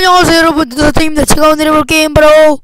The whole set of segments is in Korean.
안녕하세요 여러분. 누더입니다. 제가 오늘 해볼 게임 바로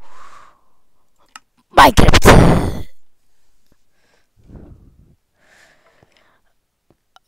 Minecraft.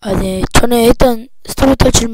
아네. 전에 했던 스토리 탈출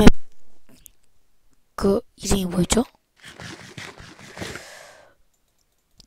맵 그 이름이 뭐였죠?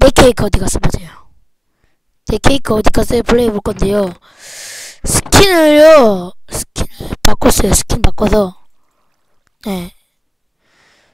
내 케이크 어디 갔어? 맞아요. 내 케이크 어디 갔어요? 플레이 해볼 건데요. 스킨을요. 스킨을 바꿨어요. 스킨 바꿔서. 네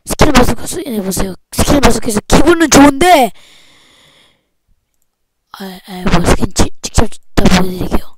스킬 버스커스 해보세요. 스킬 버스커스 기분은 좋은데 아, 아, 뭐 스킨 지, 직접 다 보여드릴게요.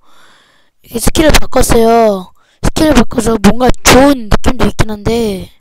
이게 스킬을 바꿨어요. 스킬을 바꿔서 뭔가 좋은 느낌도 있긴 한데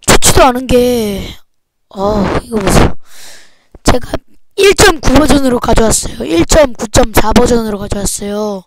좋지도 않은 게 어, 이거 보세요. 제가 1.9 버전으로 가져왔어요. 1.9.4 버전으로 가져왔어요.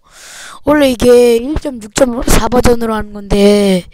원래 이게 1.6.4 버전으로 하는 건데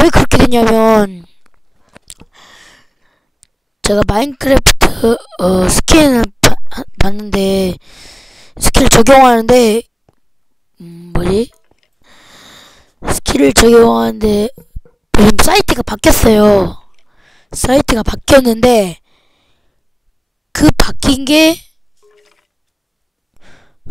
왜 그렇게 됐냐면 제가 Minecraft 어, 스킨을 바, 봤는데 스킨 적용하는데 음, 뭐지? 스킨을 적용하는데 요즘 사이트가 바뀌었어요. 사이트가 바뀌었는데 그 바뀐 게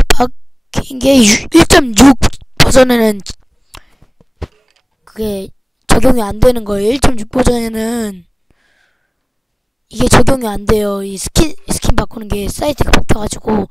바뀐 게 1.6 버전에는 그게 적용이 안 되는 거예요. 1.6 버전에는 이게 적용이 안 돼요. 이 스킨 스킨 바꾸는 게 사이트가 바뀌어가지고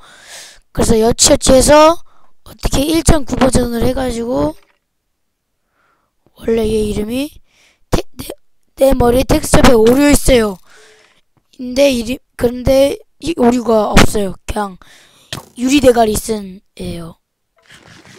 그래서 여치여치해서 어떻게 1.9 버전을 해가지고 원래 얘 이름이 테, 내, 내 머리에 텍스처에 오류 있어요. 근데 이름 그런데 이 오류가 없어요. 그냥 유리 대가리 쓴 애예요.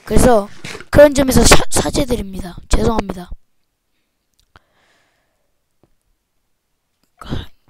그래서 그런 점에서 사, 사죄드립니다. 죄송합니다.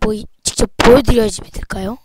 뭐 이, 직접 보여드려야지 믿을까요?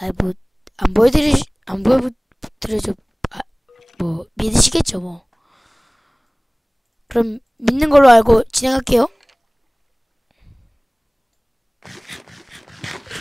아이 뭐 안 보여드리 안 보여드려줘 아, 뭐 믿으시겠죠 뭐. 그럼 믿는 걸로 알고 진행할게요.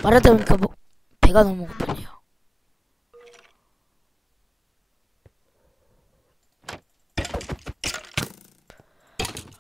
말하다 보니까 뭐 배가 너무 고프네요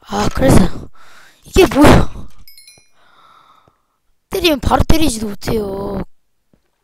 아 그래서 이게 뭐야? 때리면 바로 때리지도 못해요.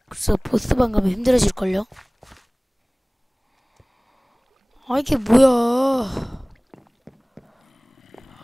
그래서 보스방 가면 힘들어질걸요? 아 이게 뭐야?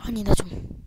아니 나좀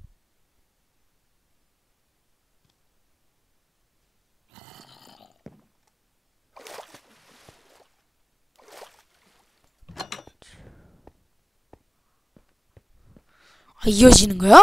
아, 이어지는 거야?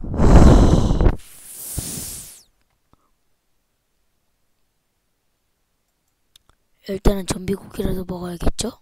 일단은 좀비 고기라도 먹어야겠죠?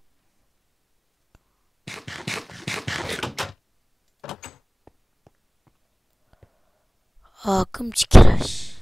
아 끔찍해라 씨.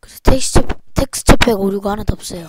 그래서 텍스처 텍스처 팩 오류가 하나도 없어요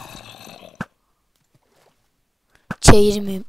제 이름이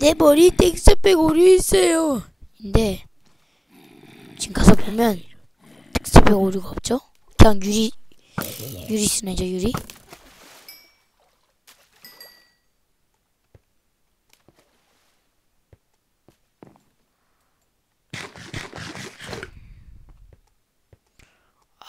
내 머리 텍스처 팩 오류 있어요. 근데 지금 가서 보면 텍스처 팩 오류가 없죠? 그냥 유리 유리 쓰네죠 유리?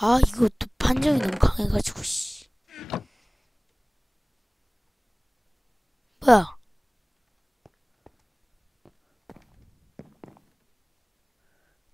아 이것도 판정이 너무 강해가지고 씨 뭐야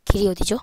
길이 어디죠?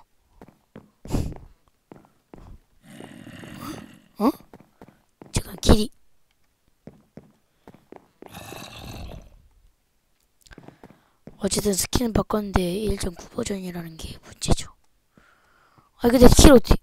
어? 잠깐 길이 어쨌든 스킨은 바꿨는데 1.9 버전이라는 게 문제죠. 아 근데 킬 어떻게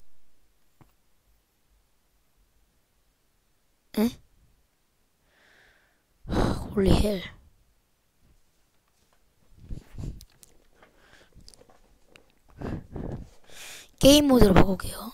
모드로 바꿔볼게요.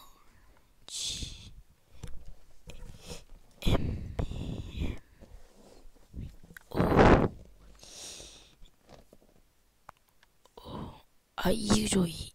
아 이유조 이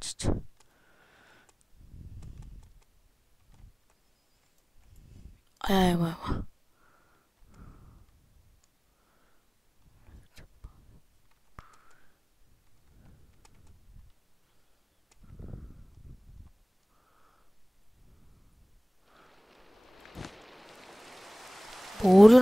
진짜. 아야, 아야, 아야.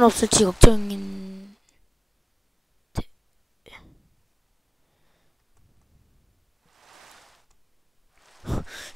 없을지 걱정인.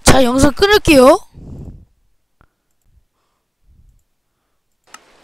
자, 영상 끊을게요.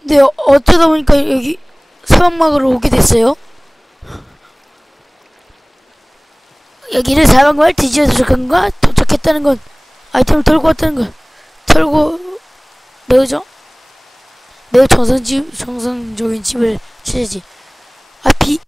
네, 어- 어쩌다 보니까 여기 사막막으로 오게 됐어요. 여기를 사막마을 뒤지어 도착한 건 도착했다는 건 아이템을 털고 왔다는 건 털고 매우 정 매우 정상집 정상적인 집을 찾아야지. 아 비.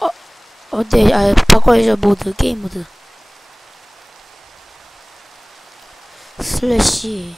어, 어, 네, 아 바꿔야죠 모드 게임 모드. 슬래시.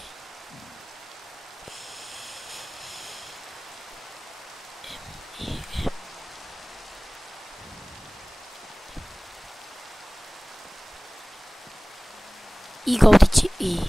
이가 어딨지? 이.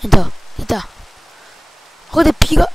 공. 엔터. 됐다. 어, 근데 비가.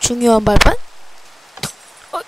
중요한 발판? 어.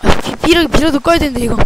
아, 비, 비라, 비라도 꺼야 되는데, 이거.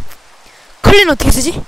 클린 어떻게 쓰지?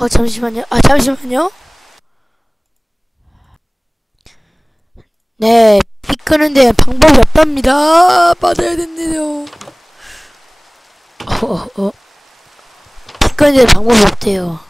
어, 잠시만요. 아, 잠시만요. 네, 비 끄는데 방법이 없답니다. 맞아야 된대요. 어, 어, 어. 비 끄는데 방법이 없대요.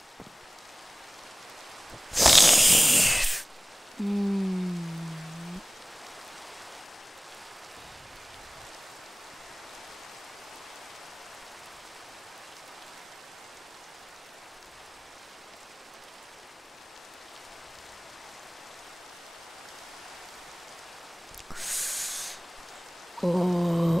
어.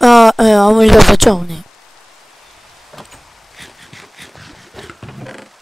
아, 예, 아무 일도 없었죠, 네.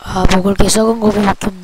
아, 먹을 게 썩은 거밖에 없는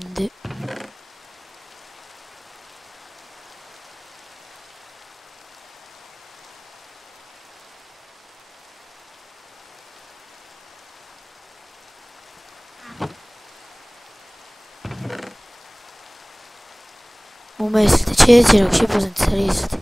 데. 몸에 있을 때 최대 체력 10% 살이 있을 때.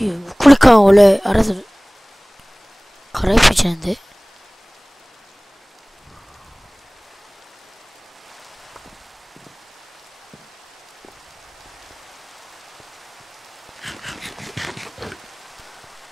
이 우클릭하면 원래 알아서 갈아입히지는데?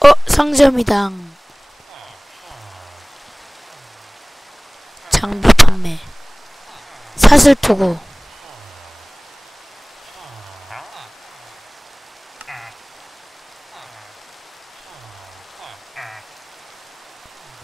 어, 상점이당. 장비 판매. 사슬 토고.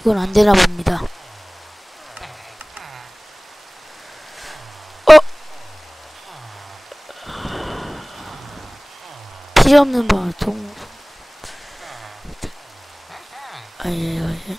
이건 안 되나 봅니다. 어? 필요 없는 방 동. 아니, 아니.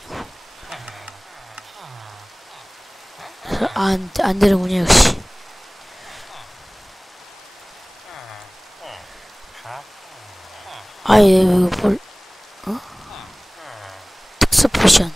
안, 안 되는군요, 역시. 아예, 이거 뭘, 어? 특수 포션.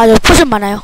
아, 여기 포션 많아요.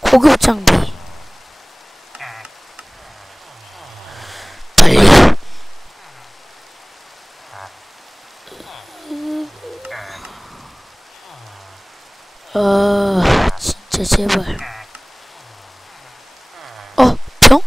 고급 장비. 빨리. 어, 진짜 제발. 어, 병?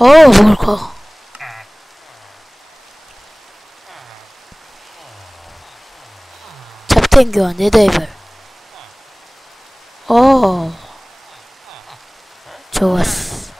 어, 먹을 거. 교환 네더해별. 어. 좋았어.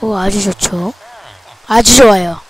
오 아주 좋죠? 아주 좋아요.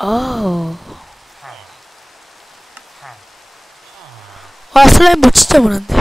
어우. 와 슬라임볼 진짜 많은데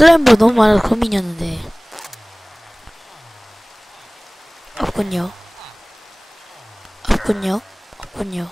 슬라임볼 너무 많아서 고민이었는데. 없군요. 없군요. 없군요.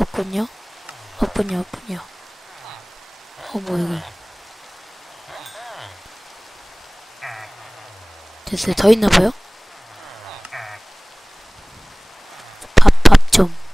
없군요. 없군요. 없군요. 어뭐 이거 됐어요. 더 있나봐요 밥 밥 좀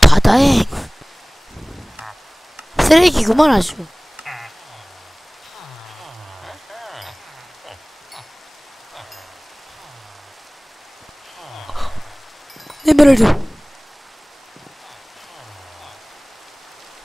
바 다행 쓰레기구만 아주. 내 말을 좀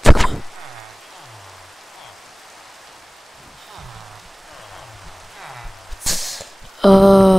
잠깐만 어...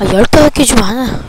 아, 열다섯 개 주면 하나.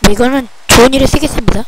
네, 이거는 좋은 일에 쓰겠습니다.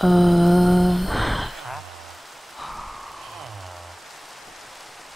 어...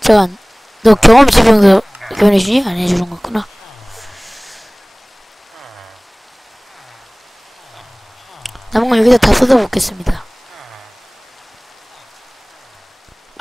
잠깐, 너 경험치 병도 교환해주니? 안 해주는 거구나. 남은 건 여기다 다 쏟아붓겠습니다.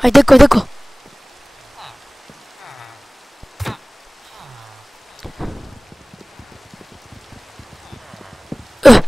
아이, 내꺼, 내꺼. 으.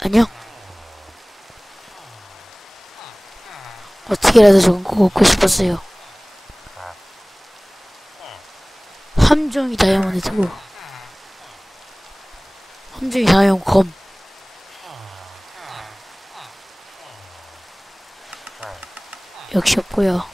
안녕. 어떻게라도 저건 꼭 얻고 싶었어요. 함정이 다이아몬드 두고. 함정이 다이아몬드 검. 역시 없고요.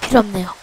필요 없네요.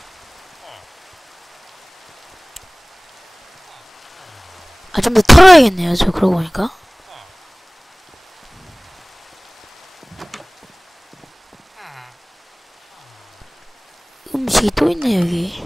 아, 좀 더 털어야겠네요, 저 그러고 보니까. 음식이 또 있네, 여기.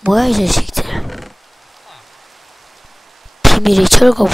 뭐야, 이 자식 들. 비밀의 철거부.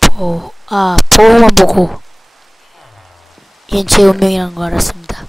보, 아, 보호만 보고. 얜 제 운명이라는 거 알았습니다.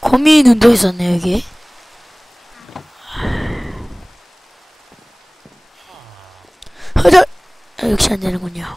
거미 눈도 있었네, 여기. 허절! 아, 역시 안 되는군요.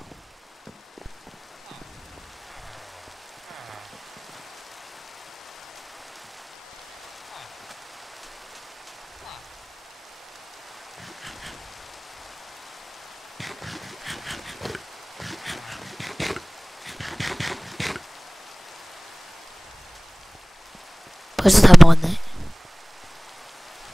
벌써 다 먹었네.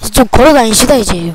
이제 좀 걸어 다니시다, 이제.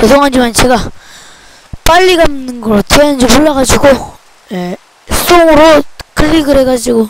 죄송하지만 제가 빨리 감는 걸 어떻게 하는지 몰라가지고, 예, 송으로 클릭을 해가지고,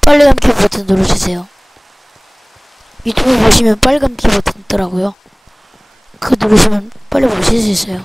빨리 감기 버튼 누르주세요. 유튜브 보시면 빨리 감기 버튼 있더라고요. 그거 누르시면 빨리 보실 수 있어요.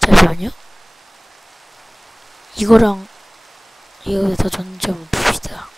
잠시만요. 이거랑 이거 더 좋은지 한번 봅시다.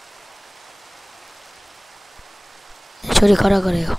네, 저리 가라 그래요.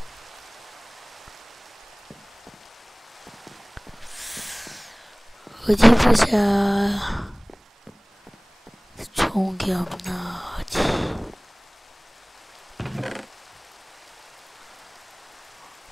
어디 보자. 좋은 게 없나, 어디.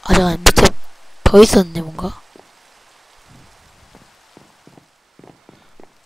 아, 잠깐, 밑에 더 있었는데, 뭔가?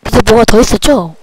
밑에 뭐가 더 있었죠?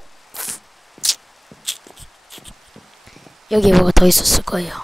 여기에 뭐가 더 있었을 거예요.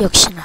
역시나.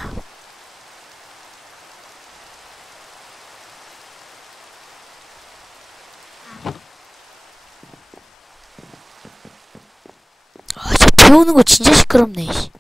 아, 저비 오는 거 진짜 시끄럽네. 씨.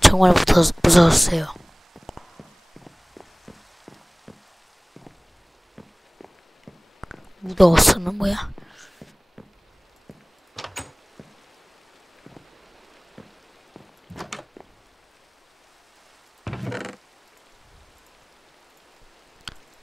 정말 무서, 무서웠어요. 무더웠으면 뭐야?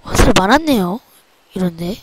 화살 많았네요. 이런데.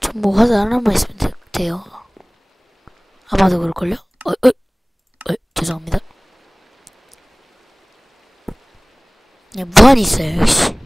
좀뭐 화살 하나만 있으면 되, 돼요. 아마도 그럴걸요? 어, 어, 어, 죄송합니다. 그냥 무한히 있어요, 역시.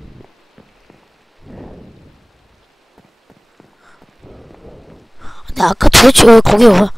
근데 아까 도대체 왜 거기 와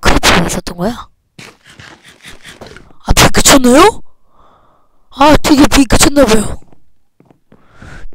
크리퍼가 있었던 거야? 아, 비 그쳤나요? 아, 되게 비 그쳤나봐요.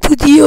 드디어.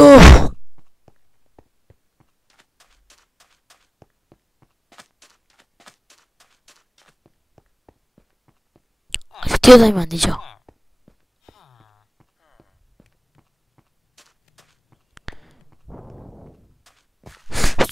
아, 뛰어다니면 안 되죠.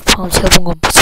방금 제가 본 건 뭐죠?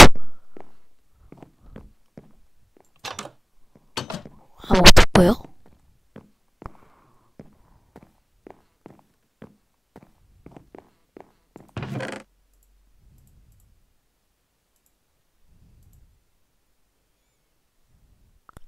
아무것도 못 보여?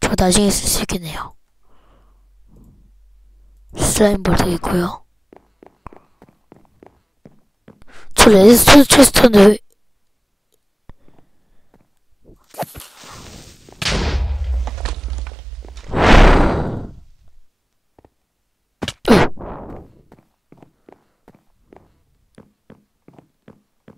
저 나중에 쓸 수 있겠네요. 슬라임볼도 있고요. 저 레드스톤 체스터인데 왜-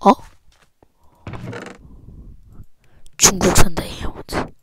어? 중국 산다이 아무튼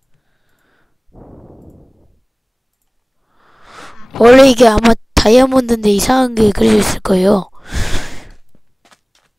원래 이게 아마 다이아몬드인데 이상한 게 그려져 있을 거예요.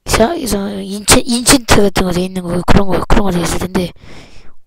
이상 이상 인체 인챈트 같은 거 돼 있는 거 그런 거 그런 거 돼 있을 텐데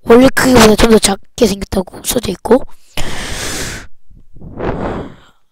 원래 크기보다 좀 더 작게 생겼다고 써져 있고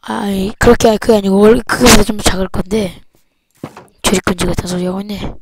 아이 그렇게 그게 아니고 원래 크기보다 좀더 작을 건데 조립근지 같은 소리 하고 있네.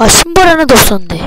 아, 신발 하나도 없었는데.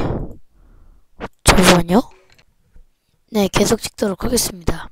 잠시만요. 네, 계속 찍도록 하겠습니다.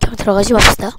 그럼 들어가지 맙시다.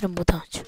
이런 못하죠.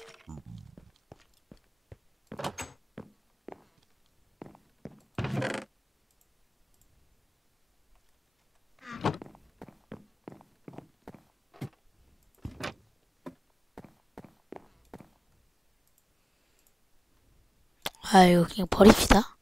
아 이거 그냥 버립시다.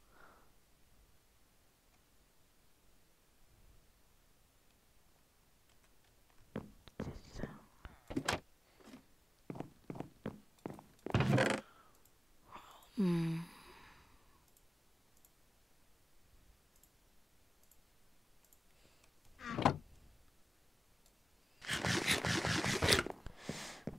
음.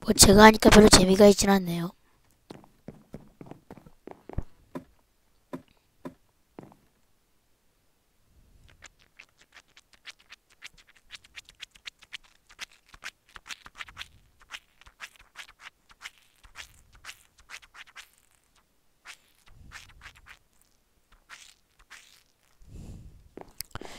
뭐 제가 하니까 별로 재미가 있진 않네요.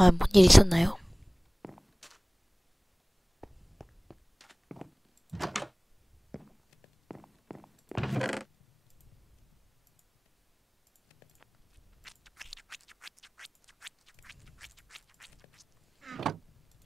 아, 뭔 일 있었나요?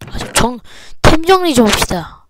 아, 좀 정, 템 정리 좀 합시다.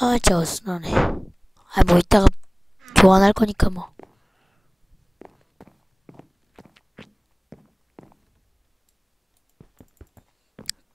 아, 진짜 어수선하네. 아, 뭐 이따가 교환할 거니까 뭐.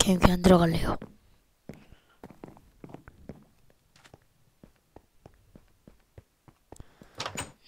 게임기 안 들어갈래요.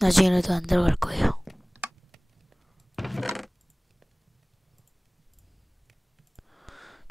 나중에라도 안 들어갈 거예요.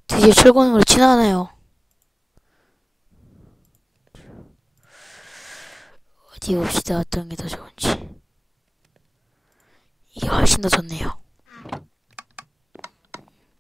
드디어 철권으로 지나가나요? 어디 봅시다. 어떤 게 더 좋은지. 이게 훨씬 더 좋네요.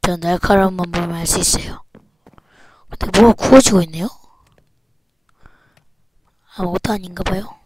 전 날카로움만 보면 알수 있어요. 근데 뭐가 구워지고 있네요? 아무것도 아닌가 봐요.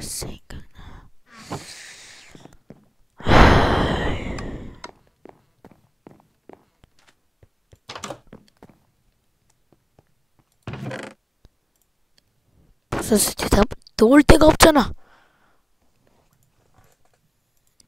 생각나. 부서스 뒤다 놓을 데가 없잖아.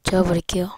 제가 버릴게요.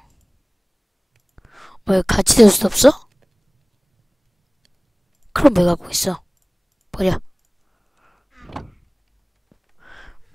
왜 같이 될 수 없어? 그럼 왜 갖고 있어? 버려.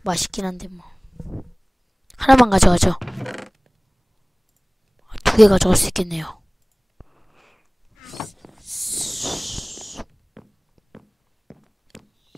맛있긴 한데 뭐. 하나만 가져가죠. 두 개 가져갈 수 있겠네요.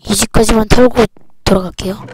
이 집까지만 털고 돌아갈게요.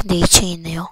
근데 2층에 있네요.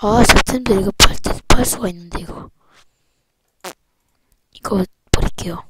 아, 잡템들 이거 팔, 때- 팔 수가 있는데, 이거. 이거 버릴게요.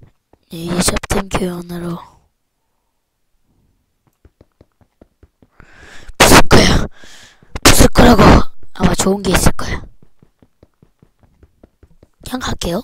네, 이제 잡템 교환하러 부술 거야. 부술 거라고. 아마 좋은 게 있을 거야. 그냥 갈게요.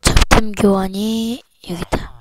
잡템 교환이 여기다.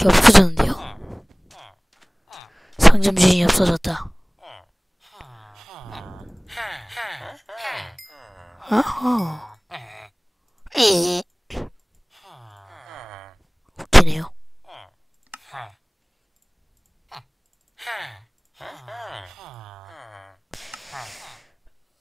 이게 없어졌는데요? 상점 주인이 없어졌다. 아하. 에. 웃기네요.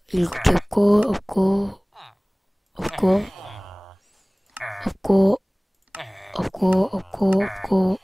개 없고 없고 없고 없고 없고 없고 없고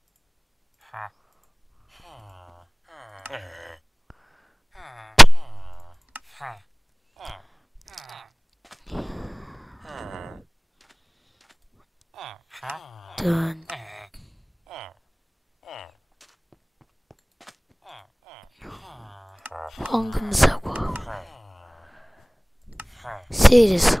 세일해서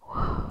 와.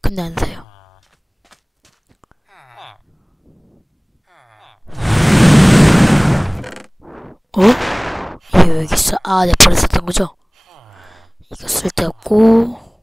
근데 안 사요. 어? 이게 왜 여기 있어? 아, 내 버렸었던 거죠? 이거 쓸데없고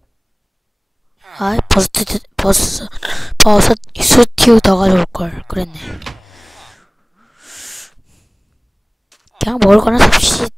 아, 버스트, 버스, 버섯, 스튜 더 가져올 걸. 그랬네. 그냥 먹을 거나 삽시.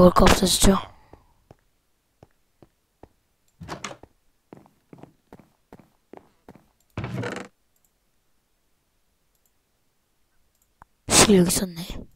먹을 거 없어지죠. 실 여기 있었네.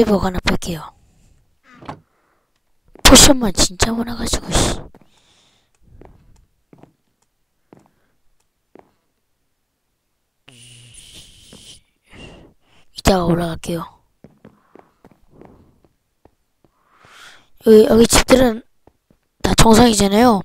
하나 뺄게요. 포션만 진짜 많아가지고 씨. 이따가 올라갈게요. 여기, 여기 집들은 다 정상이잖아요.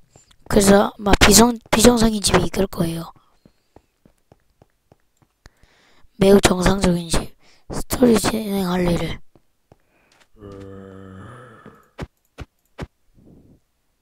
그래서 막 비정 비정상인 집이 그럴 거예요. 매우 정상적인 집. 스토리 진행할 일을.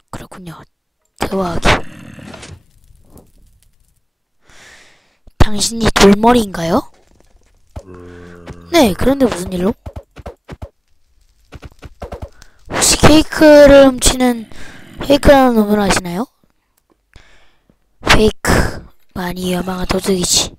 그렇군요. 대화하기. 당신이 돌머리인가요? 네, 그런데 무슨 일로? 혹시 케이크를 훔치는 페이크라는 놈을 아시나요? 페이크. 많이 위험한 도둑이지.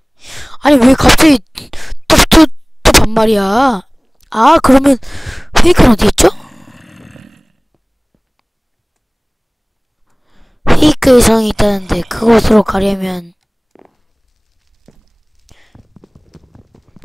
아니, 왜 갑자기 또, 또, 또 반말이야? 아, 그러면 페이크는 어디 있죠? 페이크의 성이 있다는데 그곳으로 가려면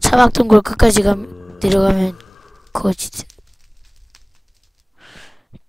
사막 동굴 끝까지 가, 내려가면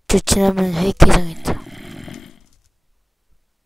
저 지나면 페이크의 성이 있다.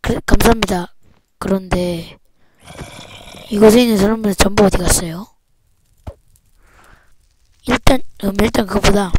그, 감사합니다. 그런데 이곳에 있는 사람들 전부 어디 갔어요? 일단 음, 일단 그거보다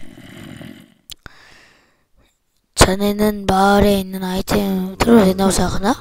자네는 마을에 있는 아이템 들어도 된다고 생각하나?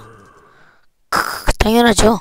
크, 당연하죠.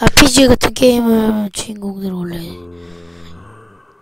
RPG 같은 게임을 주인공들은 원래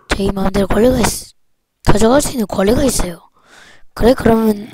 자기 마음대로 권리가 있, 가져갈 수 있는 권리가 있어요. 그래 그러면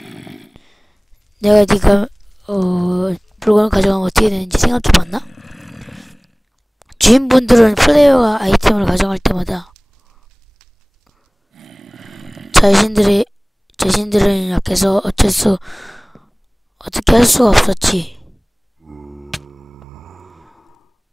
내가 네가 어 물건을 가져가면 어떻게 되는지 생각해봤나? 주인분들은 플레이어가 아이템을 가져갈 때마다 자신들의 자신들은 약해서 어쩔 수 어떻게 할 수가 없었지.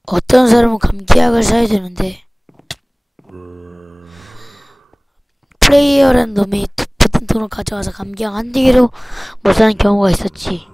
어떤 사람은 감기약을 사야 되는데 플레이어라는 놈이 붙은 돈을 가져와서 감기약 한 개로 못 사는 경우가 있었지.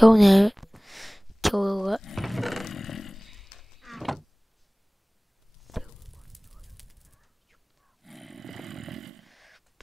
겨우 내 겨우가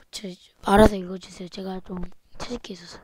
저, 알아서 읽어주세요. 제가 좀 채식해 있어서.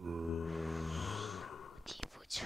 어디 보자.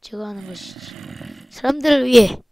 제가 하는 것이지. 사람들을 위해.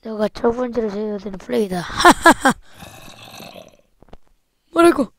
내가 첫 번째로 제대로 되는 플레이다. 뭐라고?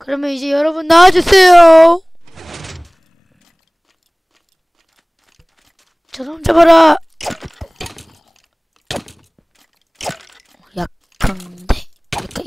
그러면 이제 여러분 나와주세요. 저놈 잡아라. 약한데?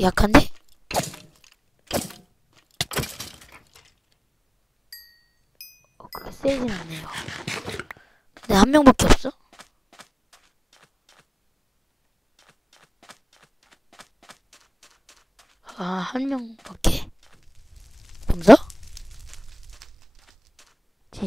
약간, 약한데? 어, 그렇게 세진 않네요. 근데 한 명밖에 없어? 아, 한 명밖에? 범서?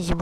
진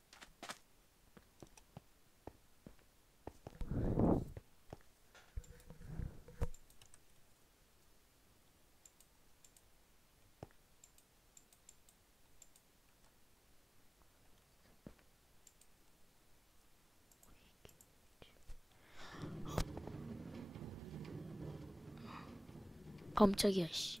깜짝이야 씨.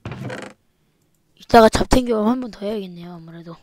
이따가 잡탱경을 한 번 더 해야겠네요 아무래도.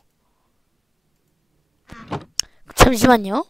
잠시만요.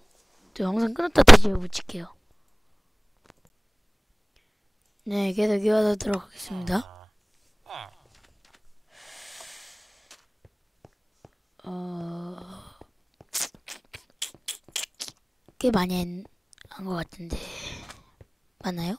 또 영상 끊었다 다시 붙일게요. 네 계속 이어가도록 하겠습니다. 어... 꽤 많이 한 것 같은데. 맞나요?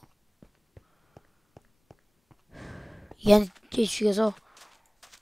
얘한테 죽여서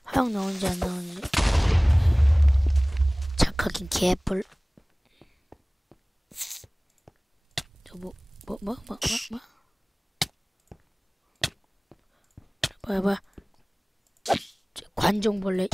화형 나오는지 안 나오는지. 착하긴 개뿔. 저뭐 뭐 뭐 뭐 뭐 뭐? 뭐야 뭐야 저 관종벌레.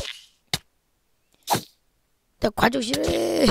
나 관종 싫어해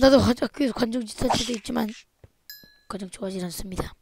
나도 학교에서 관종 짓할 때도 있지만 관종 좋아하지 않습니다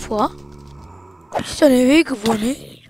부하? 진짜네 페이크 부하네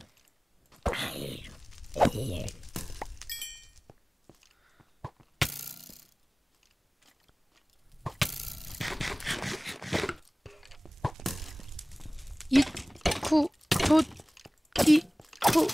이쿠 도끼 쿠.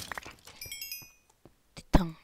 대탕.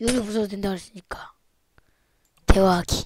유리 부숴도 된다 그랬으니까. 대화하기.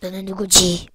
너는 누구지?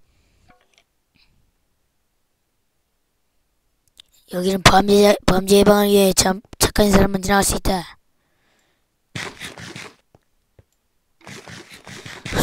여기는 범죄 범죄 예방을 위해 참 착한 사람만 지나갈 수 있다.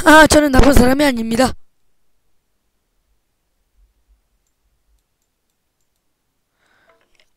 아, 저는 나쁜 사람이 아닙니다.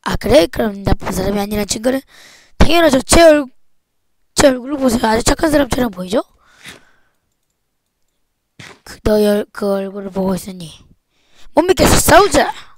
아 그래? 그럼 나쁜 사람이 아니란 증거는 당연하죠. 제, 얼, 제 얼굴을 보세요. 아주 착한 사람처럼 보이죠? 그, 너의 그 얼굴을 보고 있으니 못 믿겠어. 싸우자.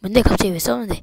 뭔데 갑자기 왜 싸우는데?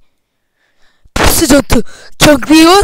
보스 전투 경비원?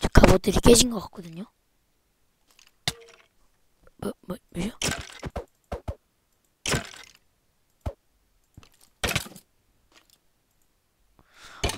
저 갑옷들이 깨진 것 같거든요. 뭐, 뭐, 뭐죠?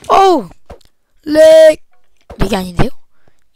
어우! 렉! 렉이 아닌데요?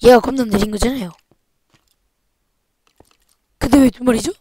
얘가 겁나 느린 거잖아요. 근데 왜 두 마리죠?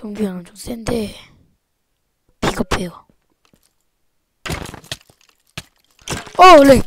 경비원 엄청 센데 비겁해요. 어, 렉.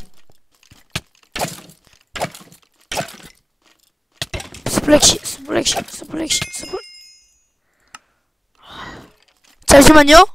스플렉시, 스플렉시, 스플렉시, 스플. 잠시만요.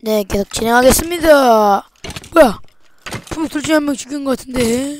네, 계속 진행하겠습니다. 뭐야? 분명 둘 중에 한 명 죽인 것 같은데.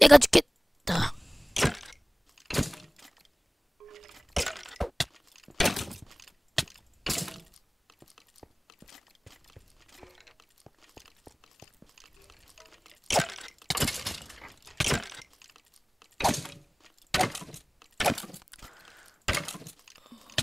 내가 죽겠다.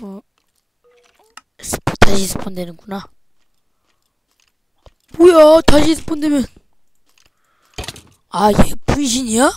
어, 스포, 다시 스폰 되는구나. 뭐야, 다시 스폰 되면. 아, 얘 분신이야?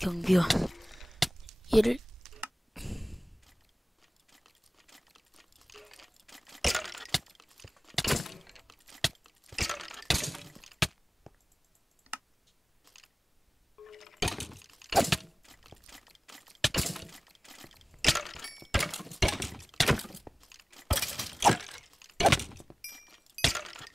경비원. 얘를.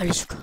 빨리 죽어.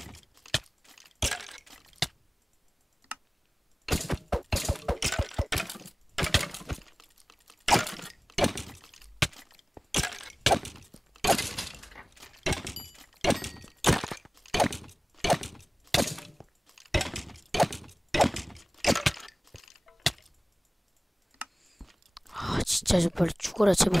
빨리 죽어라, 제발.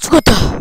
죽었다.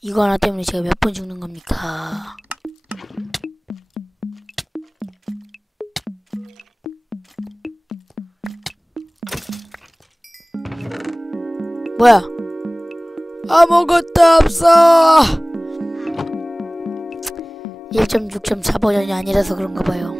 이거 하나 때문에 제가 몇 번 죽는 겁니까? 뭐야? 아무것도 없어! 1.6.4 버전이 아니라서 그런가 봐요.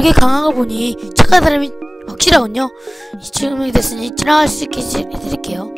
이렇게 강한 거 보니 착한 사람이 확실하군요. 지금이 됐으니 지나갈 수 있게 지- 해드릴게요.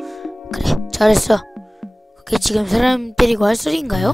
그래, 잘했어. 그게 지금 사람 때리고 할 소리인가요?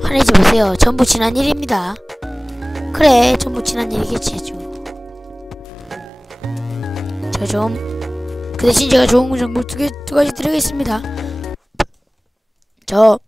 화내지 마세요. 전부 지난 일입니다. 그래, 전부 지난 일이겠지, 아주. 저 좀, 그 대신 제가 좋은 정보 두, 개, 두 가지 드리겠습니다. 저,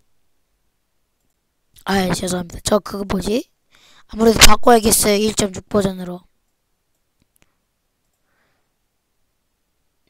아, 죄송합니다. 저 그거 뭐지? 아무래도 바꿔야겠어요. 1.6 버전으로.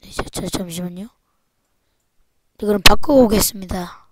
네, 저, 저, 잠시만요. 네, 그럼 바꾸고 오겠습니다.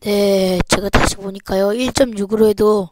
네, 제가 다시 보니까요. 1.6으로 해도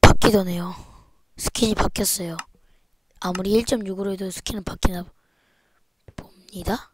바뀌더네요. 스킨이 바뀌었어요. 아무리 1.6으로 해도 스킨은 바뀌나 봅니다.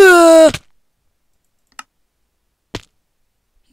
으아!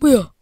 뭐야?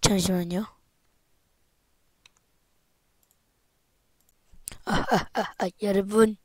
잠시만요. 아하하하, 여러분.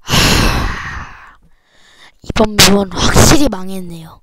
하, 이번 맵은 확실히 망했네요.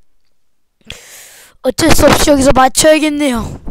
어쩔 수 없이 여기서 맞춰야겠네요.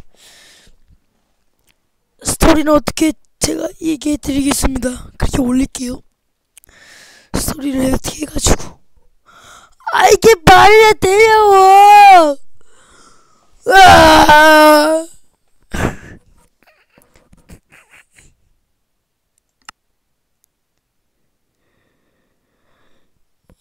스토리는 어떻게 제가 얘기해 드리겠습니다. 그렇게 올릴게요. 어떻게 해가지고. 아, 이게 말이 되냐고! 으아!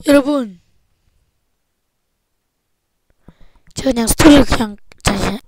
여러분, 제가 그냥 스토리를 그냥 잠시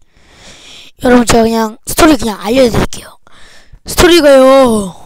여러분 제가 그냥 스토리 그냥 알려드릴게요. 스토리가요.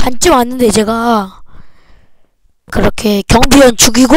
그 반쯤 왔는데 제가 그렇게 경비원 죽이고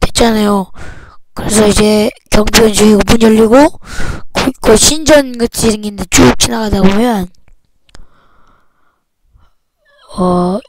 됐잖아요. 그래서 이제 경비원 죽이고 문 열리고 그, 그 신전 같이 생긴 데 쭉 지나가다 보면 어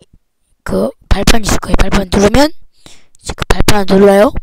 그 발판 있을 거예요. 발판 누르면 그 발판 눌러요.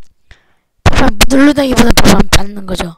발판 누르다기보다는 발판 닿는 거죠.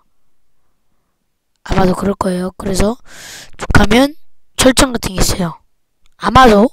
아마도 그럴 거예요. 그래서 쭉 가면 철장 같은 게 있어요. 아마도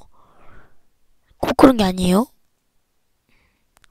꼭 그런 게 아니에요.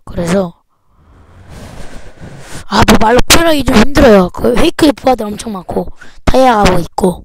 그래서 아 뭐 말로 표현하기 좀 힘들어요. 그 페이크 부하들 엄청 많고 다이아가 있고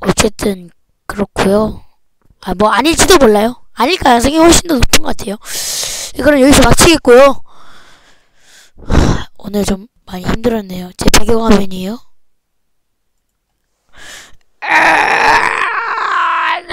어쨌든 그렇고요. 아 뭐 아닐지도 몰라요. 아닐 가능성이 훨씬 더 높은 것 같아요. 이거는 여기서 마치겠고요. 하, 오늘 좀 많이 힘들었네요. 제 배경화면이에요.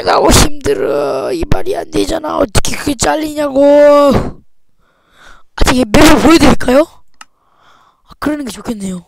너무 힘들어. 이 말이 안 되잖아. 어떻게 그게 잘리냐고. 아, 되게 맵을 보여드릴까요? 아, 그러는 게 좋겠네요.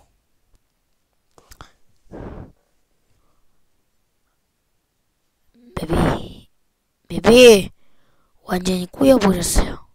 맵이, 맵이 완전히 꼬여버렸어요.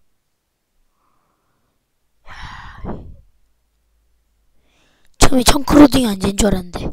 처음에 청크로딩이 앉은 줄 알았는데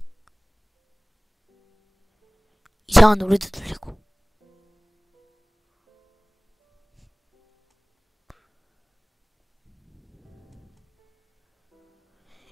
이상한 노래도 들리고.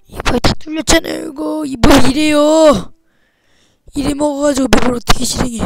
이빨 다 뚫렸잖아요 이거. 이빨 이래요. 이래 먹어가지고 맵을 어떻게 실행해.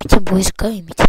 밑에 뭐 있을까요 이 밑에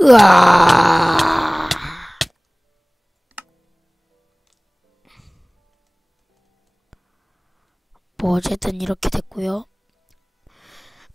으아 뭐 어쨌든 이렇게 됐고요.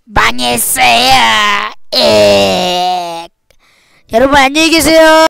망했어요. 에. 여러분 안녕히 계세요.